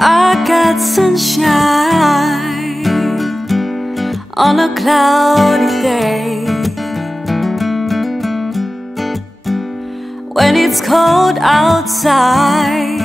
I got sunshine on a cloudy day. When it's cold outside,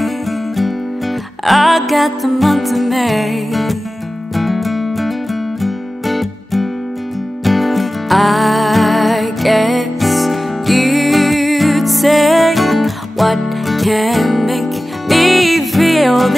I got the month of May. I guess you'd say, What can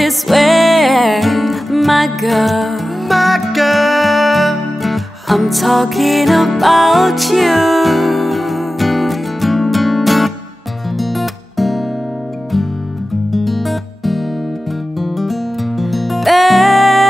this way? My girl, My girl, I'm talking about you.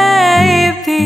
Baby,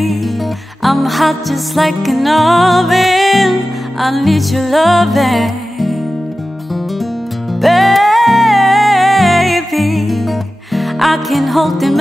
I'm hot just like an oven. I need your loving.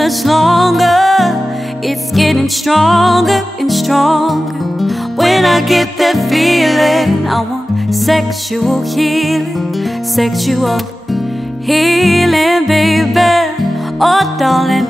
Much longer. It's getting stronger and stronger. When I get that feeling, I want sexual healing, sexual healing, baby. Oh, darling,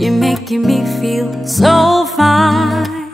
you're making me feel so fine.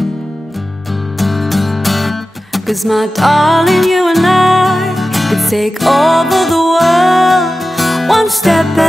Cause my darling, you and I could take over the world one step at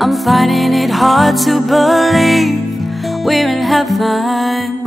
I'm finding it hard to believe we're in heaven.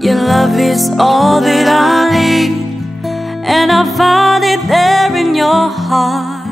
Your love is all that I need, and I find it there in your heart.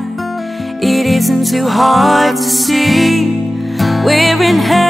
It isn't too hard to see we're in heaven.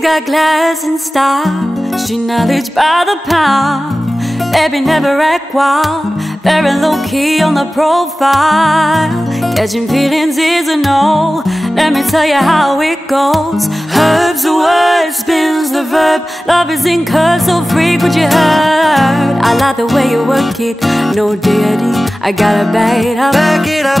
She's got class and style, she knowledge by the pound. Baby never act wild, very low key on the profile. Catching feelings is a no. Let me tell you how it goes. Herbs the word, spins the verb. Love is in curse, so frequent you heard. I like the way you work it, no deity. I gotta back it up. back it up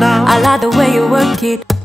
now. I like the way you work it.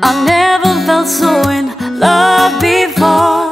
I never felt so in love before.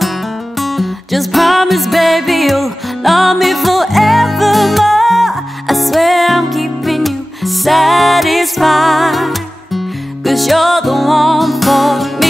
Just promise, baby, you'll love me forevermore. I swear I'm keeping you satisfied. Cause you're the one for me,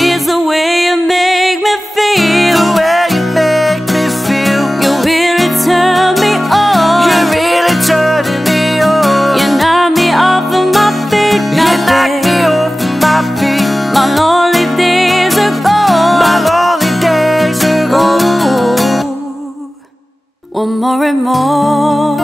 One more and more.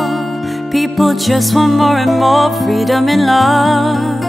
People just want more and more freedom and love.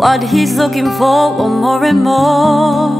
What he's looking for, one more and more.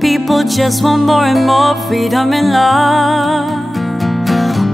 People just want more and more freedom and love.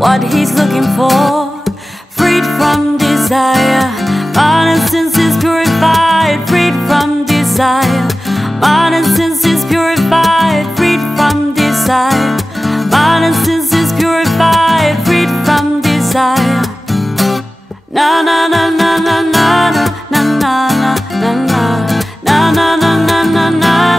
What he's looking for, freed from desire.